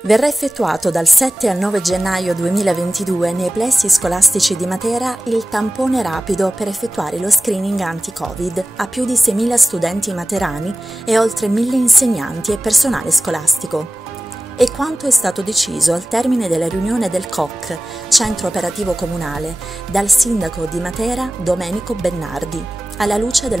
Verrà effettuato dal 7 al 9 gennaio 2022 nei plessi scolastici di Matera il tampone rapido per effettuare lo screening anti-Covid a più di 6.000 studenti materani e oltre 1.000 insegnanti e personale scolastico. E quanto è stato deciso al termine della riunione del COC, Centro Operativo Comunale, dal sindaco di Matera Domenico Bennardi, alla luce del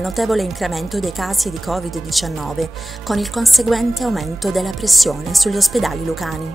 notevole incremento dei casi di Covid-19, con il conseguente aumento della pressione sugli ospedali lucani.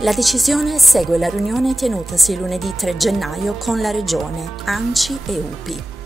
La decisione segue la riunione tenutasi lunedì 3 gennaio con la Regione, ANCI e UPI.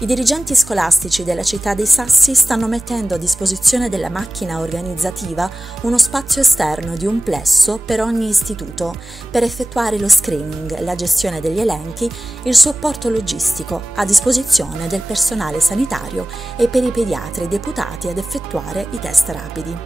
I dirigenti scolastici della città dei Sassi stanno mettendo a disposizione della macchina organizzativa uno spazio esterno di un plesso per ogni istituto per effettuare lo screening, la gestione degli elenchi, il supporto logistico a disposizione del personale sanitario e per i pediatri deputati ad effettuare i test rapidi.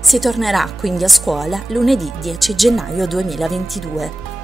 Si tornerà quindi a scuola lunedì 10 gennaio 2022.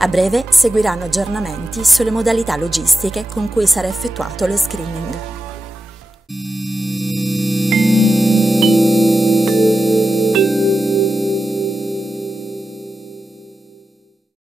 A breve seguiranno aggiornamenti sulle modalità logistiche con cui sarà effettuato lo screening.